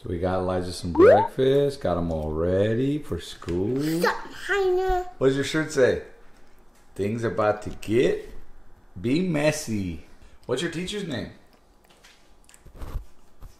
So we got Elijah some breakfast, got him all ready for school. What does your shirt say? Things about to get be messy. What's your teacher's name?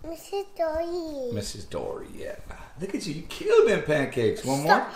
Mrs. Dory. Mrs. Dory, yeah. Look at you, you killed them pancakes. One more?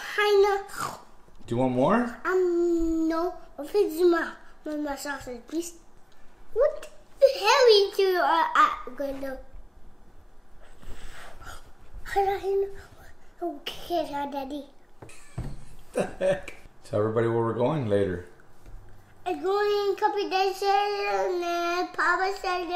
Do you want more? Um, no. Of it's my, my, sausage, please. What the hell are you uh, at window? Okay, Daddy. the heck? Tell everybody where we're going later. I'm going a couple days later, and then Papa said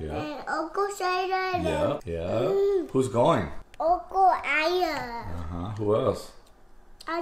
Yeah. and Uncle said and Yeah. Yeah. Who's going? Uncle Aya, Uh-huh. Who else?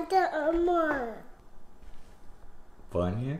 the Irma. Vanya?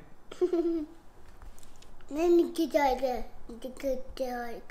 Then you get out the, the good dog.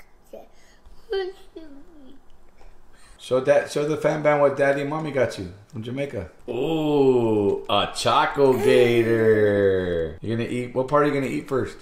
Show that show the fan band what daddy and mommy got you from Jamaica. Ooh, a Choco Gator. You're gonna eat what part are you gonna eat first?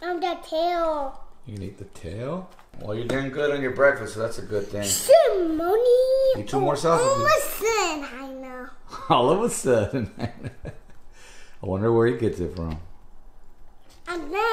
I'm the tail. You gonna eat the tail? Well you're doing good on your breakfast, so that's a good thing. Ceremony. Eat two more sausages. Listen, I know. All of a sudden. I wonder where he gets it from. And then.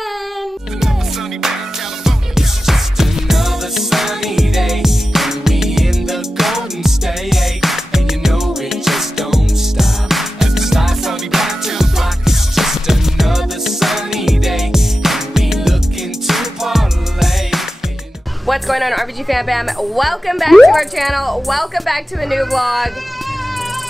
Going on, RVG Fam Bam? Welcome back to our channel. Welcome back to a new vlog.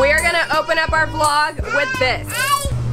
We are gonna open up our vlog with this.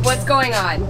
What's going on?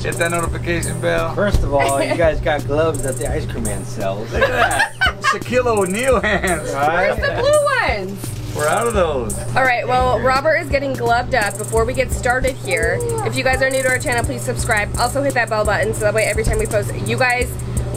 Hit that notification bell. First of all, you guys got gloves that the ice cream man sells. Look at that. Shaquille O'Neal hands. Where's the blue ones? We're out of those. All right, well, Robert is getting gloved up before we get started here. If you guys are new to our channel, please subscribe. Also hit that bell button so that way every time we post, you guys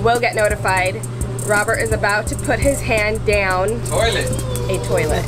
will get notified. Robert is about to put his hand down Toilet. a toilet.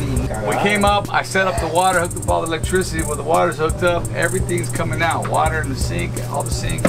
We came up, I set up the water, hooked up all the electricity. When the water's hooked up, everything's coming out. Water in the sink, all the sink,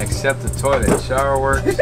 except the toilet. Shower works.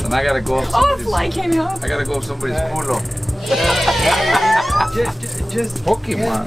so now I gotta go up Oh, a somebody's, fly came out. I gotta go up somebody's culo. just, just, just Pokemon.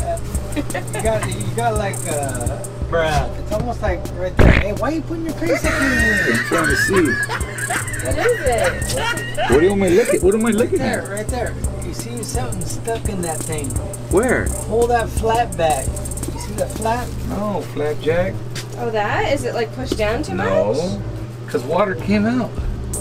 you got, you got like, uh, bruh. It's almost like right there. Hey, why are you putting your face up here? I'm trying to see. What is it? What am I looking? What am I looking There, at? right there. You see something stuck in that thing. Where? Pull that flat back. You see that flap? No, flapjack. Oh, that? Is it like pushed down too much? No, because water came out.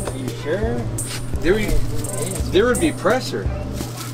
Are you sure? There, would- there would be pressure.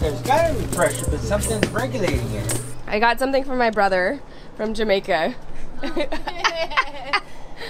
There's gotta be pressure, but something's regulating it. I got something from my brother from Jamaica.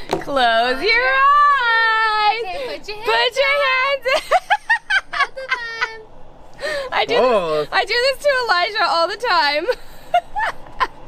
Close your eyes. Put your Put your hands. I do. Oh. This, I do this to Elijah all the time.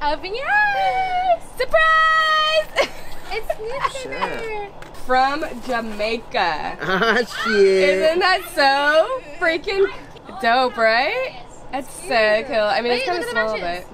Open your eyes. Surprise! It's sure. From Jamaica. Ah, shit. Isn't that so freaking dope, right? That's so cool. I mean, it's kind of look at the small, but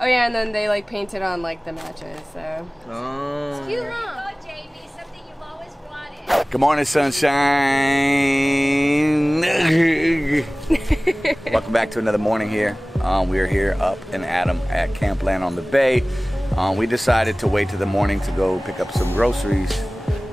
oh yeah, and then they like painted on like the matches. So It's Cute, huh? Good morning, sunshine. Welcome back to another morning here. Um, we are here up in Adam at Campland on the Bay. Um, we decided to wait till the morning to go pick up some groceries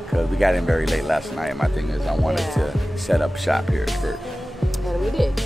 because we got in very late last night. And my thing is, I wanted Yeah. to set up shop here first. and we did.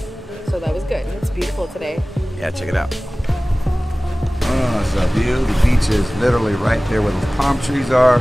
So that was good. It's beautiful today. Yeah, check it out. Oh, it's a view. The beach is literally right there where the palm trees are.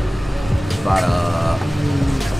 About a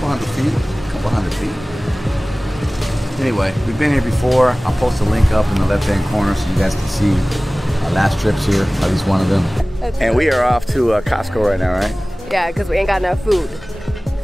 couple hundred feet. a couple hundred feet. Anyway, we've been here before. I'll post a link up in the left-hand corner so you guys can see our last trips here, at least one of them. And we are off to uh, Costco right now, right? Yeah, because we ain't got enough food.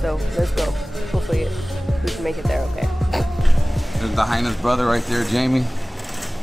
So let's go. Hopefully we can make it there okay. There's the Hyena's brother right there, Jamie.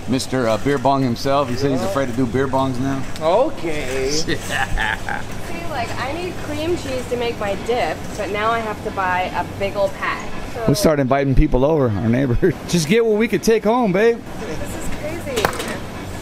Mr. Uh, beer bong himself. He said he's afraid to do beer bongs now. Okay. Like I need cream cheese to make my dip, but now I have to buy a big old pack. So We'll start inviting people over, our neighbors. Just get what we could take home, babe. this is crazy.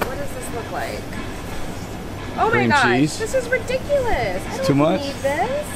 What does this look like? Oh Cream my gosh, cheese. this is ridiculous. I don't too much? need this.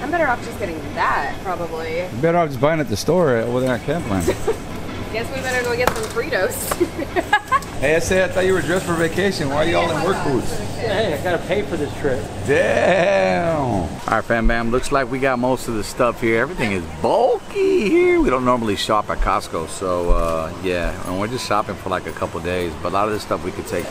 I'm better off just getting that, probably. Better off just buying at the store over there at Campland. Guess we better go get some Fritos. Hey, I said I thought you were dressed for vacation. Why are you all in work boots? Hey, I gotta pay for this trip. Damn. All right, fam bam. Looks like we got most of the stuff here. Everything is bulky here. We don't normally shop at Costco, so uh, yeah, and we're just shopping for like a couple days. But a lot of this stuff we could take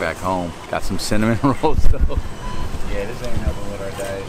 back home. Got some cinnamon rolls though. Yeah, this ain't helping with our diet.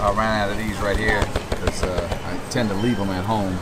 I ran out of these right here because uh, I tend to leave them at home.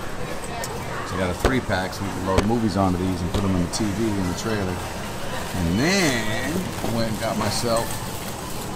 Got a three pack so we can load movies onto these and put them on the TV in the trailer. And then I went and got myself,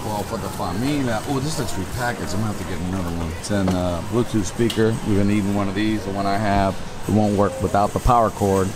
well, for the Famila. Oh, this looks repackaged. I'm gonna have to get another one. It's in uh, Bluetooth speaker. We've been needing one of these. The one I have, it won't work without the power cord.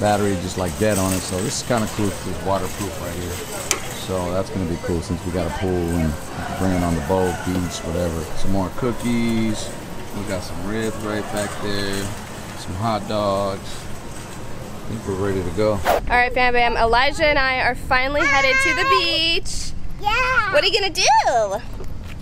Battery just like dead on it. So this is kind of cool. It's waterproof right here. So that's gonna be cool since we got a pool and bring it on the boat, beach, whatever. Some more cookies. We got some ribs right back there. Some hot dogs. I think we're ready to go. All right, fam bam. Elijah and I are finally headed to the beach. Yeah. What are you gonna do?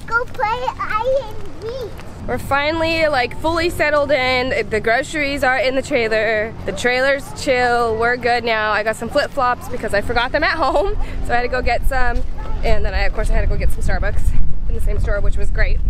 Go play I and me. We're finally like fully settled in. The groceries are in the trailer. The trailer's chill. We're good now. I got some flip flops because I forgot them at home. So I had to go get some. And then I, of course, I had to go get some Starbucks in the same store, which was great.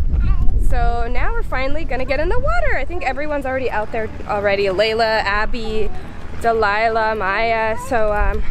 So now we're finally gonna get in the water. I think everyone's already out there already. Layla, Abby, Delilah, Maya. So um,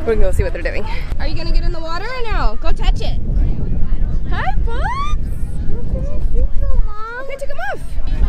we're gonna go see what they're doing. Are you gonna get in the water or no? Go touch it. Hi, Pops. Okay, take them off.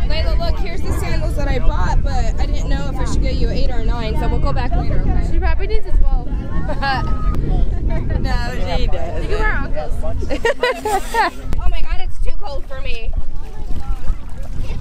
Layla, look, here's the sandals that I bought, but I didn't know if I should get you 8 or 9, so we'll go back later, okay? She probably needs a 12. no, she does. You can wear uncles. oh my god, it's too cold for me.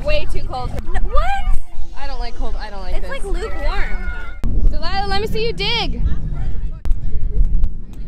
Way too cold. what? I don't like cold. I don't like It's this. like lukewarm. Delilah, let me see you dig.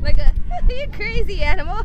Like a you crazy animal.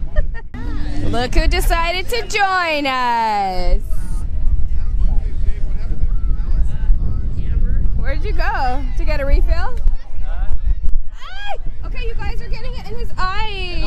Look who decided to join us. Where'd you go? To get a refill? Ay! Okay, you guys are getting it in his eyes.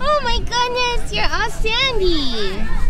Oh my goodness, you're all sandy.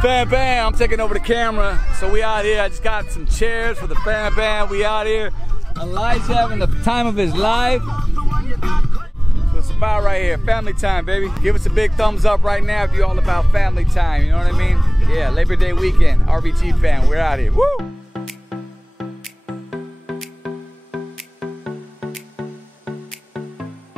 Bam Bam, I'm taking over the camera. So we out here. I just got some chairs for the Bam Bam. We out here. Elijah having the time of his life. So it's about right here. Family time, baby. Give us a big thumbs up right now if you're all about family time. You know what I mean? Yeah, Labor Day weekend. RVG fam. We're out here. Woo!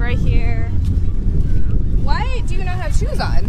Right here. Why do you not have shoes on?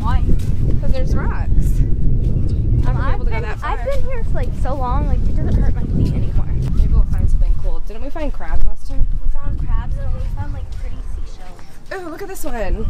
Why? Because there's rocks. I'm Um, I've to go been, that far. I've been here for like so long, like it doesn't hurt my feet anymore. Maybe we'll find something cool. Didn't we find crabs last time? We found crabs and we found like pretty seashells. Oh, look at this one.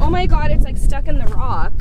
Oh my god, it's like stuck in the rock.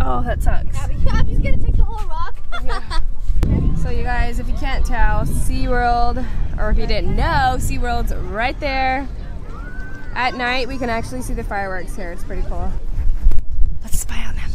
Oh, that sucks. Abby, Abby's gonna take the whole rock. So you guys, if you can't tell, SeaWorld, or if you didn't know, SeaWorld's right there. At night, we can actually see the fireworks here. It's pretty cool. Let's spy on them.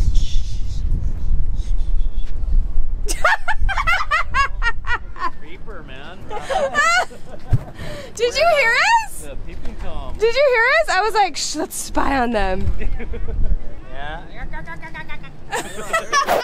Creeper, man. Did you hear us? The peeping Tom. Did you hear us? I was like, Shh, let's spy on them. Yeah.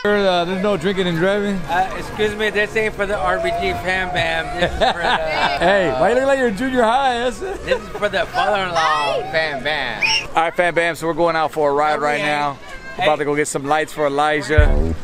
Uh, there's no drinking and driving. Uh, excuse me, this ain't for the RVG Fam Bam. This is for the, Hey, why you look like you're in junior high? This is for the father-in-law Fam Bam. All right, fam bam. So we're going out for a ride right now. About to go get some lights for Elijah.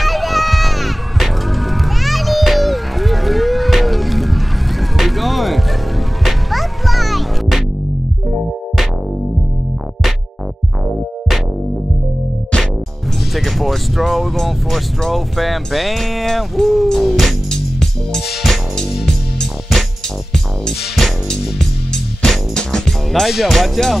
Nigel, watch out.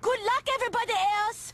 Good luck, everybody else.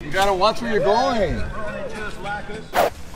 You gotta watch where you're going.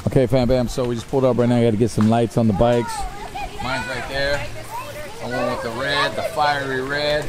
Okay, fam bam. So we just pulled up right now. I gotta get some lights on the bikes. Mine's right there. I went with the red, the fiery red.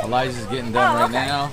Elijah's getting done right now.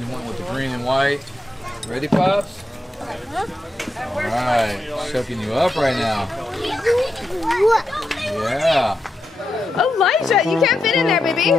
You went with the green and white. Ready, Pops? Alright, choking you up right now. Yeah. Oh, Elijah, you can't fit in there, baby.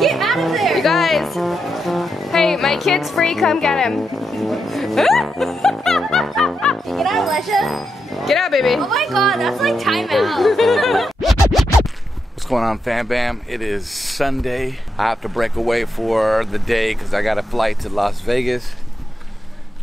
Get out of there! You guys, hey, my kid's free. Come get him. Get out, Elijah. Get out, baby. Oh my god, that's like timeout. What's going on, fam bam? It is Sunday. I have to break away for the day because I got a flight to Las Vegas.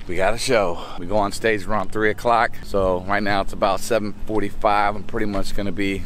We got a show. We go on stage around three o'clock. So right now it's about 7:45. I'm pretty much gonna be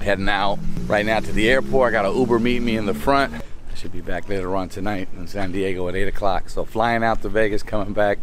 heading out right now to the airport. I got an Uber meet me in the front. I should be back later on tonight in San Diego at eight o'clock. So flying out to Vegas, coming back.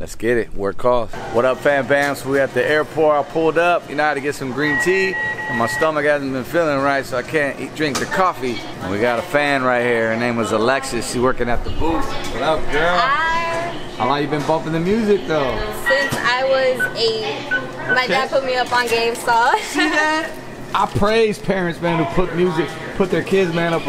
Let's get it. Where it calls. What up, fam bam? So we at the airport. I pulled up. You know how to get some green tea. And my stomach hasn't been feeling right, so I can't eat, drink the coffee. And we got a fan right here. Her name was Alexis. She's working at the booth. What up, girl? Hi. How long you been bumping the music though? Since I was eight, my dad put me up on GameStop. See that? I praise parents, man, who put music, put their kids, man, up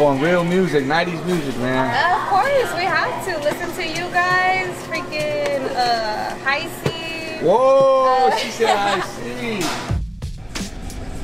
on real music, 90s music, man. Of course, we have to listen to you guys. Freaking uh, high C. Whoa, she said I see.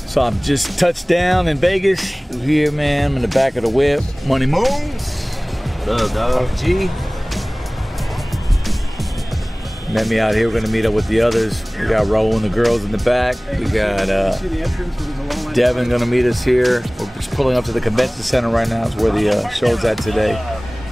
So I'm just touched down in Vegas. We're here, man. I'm in the back of the whip. Money moves. What up, dog? G. Met me out here. We're gonna meet up with the others. We got Raul and the girls in the back. We got uh, Devin gonna meet us here. We're just pulling up to the convention center right now. It's where the uh, show's at today.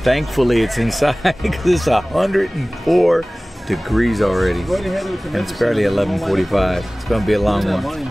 Thankfully, it's inside because it's 104 degrees already, and it's barely 11:45. It's gonna be a long one.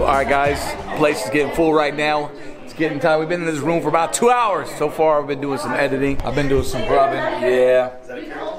All right, guys. Place is getting full right now. It's getting time. We've been in this room for about two hours. So far, I've been doing some editing. I've been doing some grubbing. Yeah.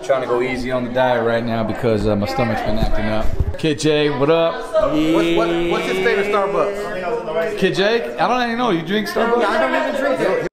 Trying to go easy on the diet right now because uh, my stomach's been acting up. Kid J, what up? Yeah. What, what, what's his favorite Starbucks? Kid Jake? I don't even know. You drink Starbucks? I don't even drink it.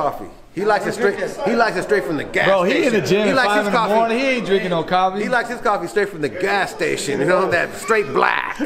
Coffee. He likes it straight. He likes it straight from the gas Bro, station. he in the gym He likes five his in the coffee. morning. He ain't drinking no coffee. He likes his coffee straight from the gas station. You know that straight black,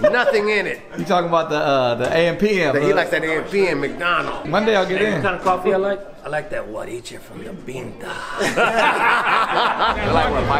nothing in it. You talking about the uh, the AM PM? He huh? likes that AM PM McDonald's. Monday I'll get in. What kind of coffee I like? I like that Guariche from the Binta. You like what my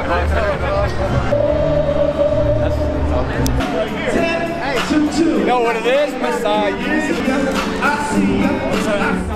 You know what it is? I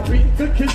beat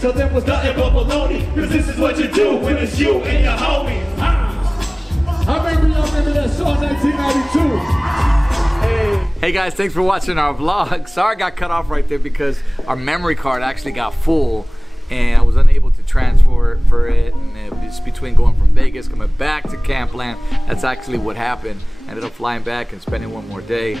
the kids till was nothing but baloney. Cause this is what you do when it's you and your homies. Ah. I remember y'all remember that song 1992. Hey guys, thanks for watching our vlog. Sorry I got cut off right there because our memory card actually got full and I was unable to transfer for it and it was between going from Vegas coming back to Campland. That's actually what happened. Ended up flying back and spending one more day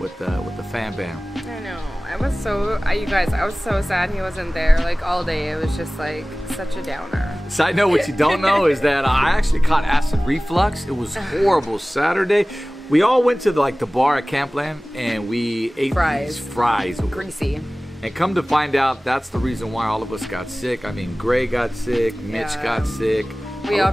with uh, with the fan band. I know. I was so, you guys, I was so sad he wasn't there. Like all day, it was just like such a downer. Side note, what you don't know is that I actually caught acid reflux. It was horrible. Saturday, we all went to the, like the bar at Campland and we ate Fries. these fries. Greasy. And come to find out, that's the reason why all of us got sick. I mean, Gray got sick, Mitch Yeah. got sick, We all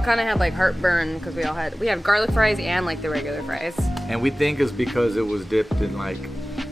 kind of had like heartburn because we all had, we had garlic fries and like the regular fries. and we think it's because it was dipped in like.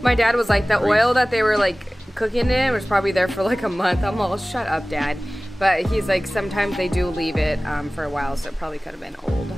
My dad was like, the oil that they were like cooking in was probably there for like a month. I'm all, shut up, dad. But he's like, sometimes they do leave it um, for a while, so it probably could have been old.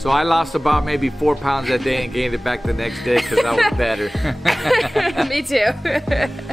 So I lost about maybe four pounds that day and gained it back the next day because I was better. Me too.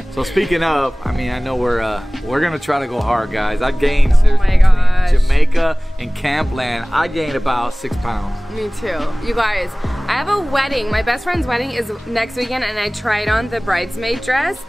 so speaking of, I mean, I know we're uh, we're gonna try to go hard, guys. I gained seriously Oh my gosh. Jamaica and Campland. I gained about six pounds. Me too. You guys, I have a wedding. My best friend's wedding is next weekend, and I tried on the bridesmaid dress,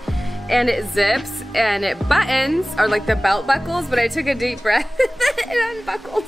and it zips and it buttons, or like the belt buckles, but I took a deep breath and it unbuckled.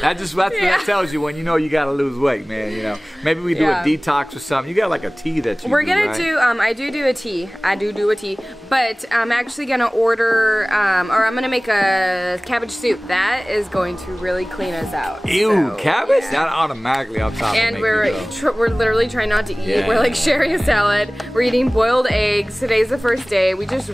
That just that's, Yeah. that tells you when you know you got to lose weight, man. You know, maybe we do Yeah. a detox or something. You got like a tea that you We're do, gonna right? do. Um, I do do a tea. I do do a tea, but I'm actually gonna order, um, or I'm gonna make a cabbage soup. That is going to really clean us out. Ew, So, cabbage? yeah. That automatically up top. And we're tr- we're literally trying not to eat. Yeah. We're like sharing a salad. We're eating boiled eggs. Today's the first day. We just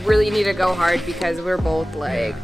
really need to go hard because we're both like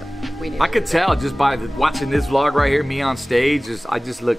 we need. I could tell just by the, watching this vlog right here, me on stage. Just I just look,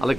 I look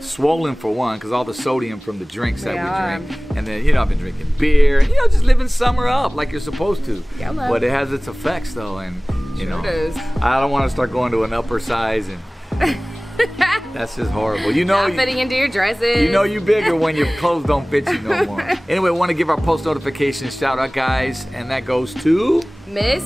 swollen for one because all the sodium from the drinks that Yeah. we drink, and then you know I've been drinking beer, and you know just living summer up like you're supposed to. Yeah, love. but it has its effects though, and you know does. I don't want to start going to an upper size, and that's just horrible. You know, Not fitting into your dresses. you know you bigger when your clothes don't fit you no more. Anyway, want to give our post notifications shout out, guys, and that goes to. Miss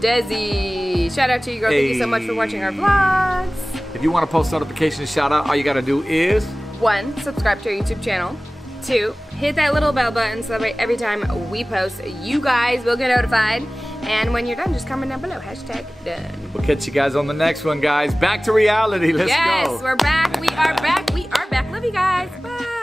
Desi. Shout out to you, girl. Thank you so much for watching our vlogs. If you want a post notification shout out, all you got to do is. One, subscribe to our YouTube channel. Two, hit that little bell button so that way every time we post, you guys will get notified. And when you're done, just comment down below. Hashtag done. We'll catch you guys on the next one, guys. Back to reality. Let's yes, go. Yes, we're back. We are back. We are back. Love you guys. Bye.